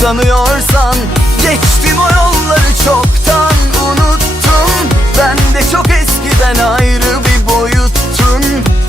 sanıyorsan Geçtim o yolları çoktan unuttum Ben de çok eskiden ayrı bir boyuttun.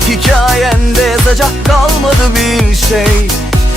Hikayende yazacak kalmadı bir şey.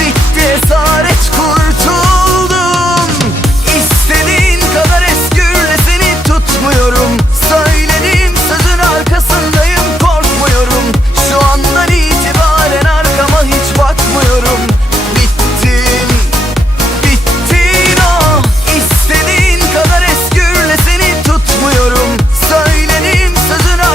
Bitti esaret kurtuldum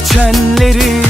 geçenleri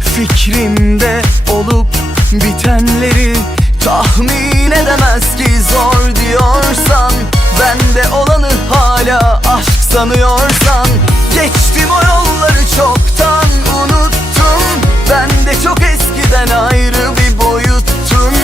Fikrimde olup bitenleri Tahmin edemez ki zor diyorsan Bende olanı hala aşk sanıyorsan. Geçtim o yolları çoktan unuttum. Ben de çok eskiden ayrı bir boyuttun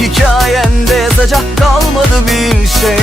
Hikayende yazacak kalmadı bir şey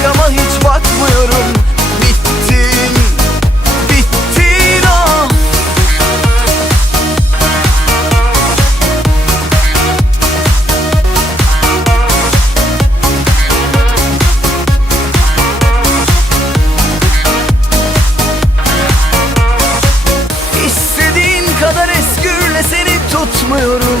kadar eskürle seni tutmuyorum.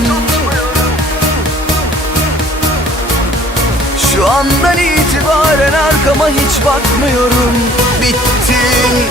Şu andan itibaren arkama hiç bakmıyorum. Bittin,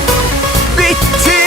bittin